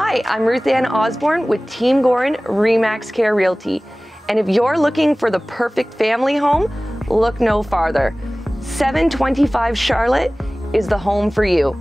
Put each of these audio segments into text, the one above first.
Hi, I'm Ruth Ann Osborne with Team Goran Remax Care Realty. And if you're looking for the perfect family home, look no farther. 725 Charlotte is the home for you.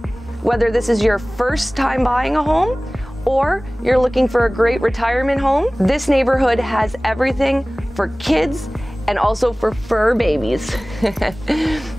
Whether this is your first time buying a home or you're looking for a great retirement home, this neighborhood has everything for kids and also for fur babies.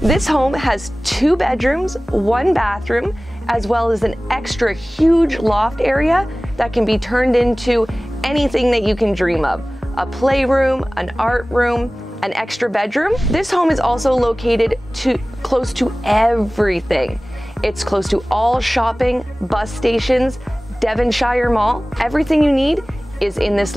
this home has two bedrooms, one bathroom, as well as an extra huge loft area that can be turned into anything that you can dream of. A playroom, an art room, an extra bedroom. This home is also located to close to everything. It's close to all shopping, bus stations, Devonshire Mall. Everything you need is in this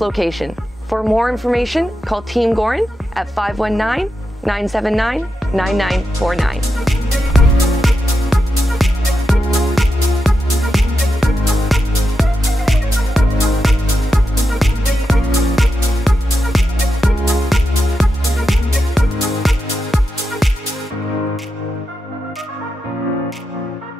location. For more information, call Team Goran at 519 979 9949.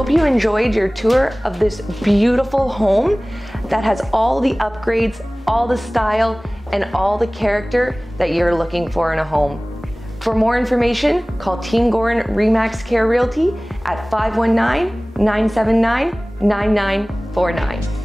Hope you enjoyed your tour of this beautiful home that has all the upgrades, all the style, and all the character that you're looking for in a home. For more information, call Team Goran Remax Care Realty at 519-979-9949. So 9949.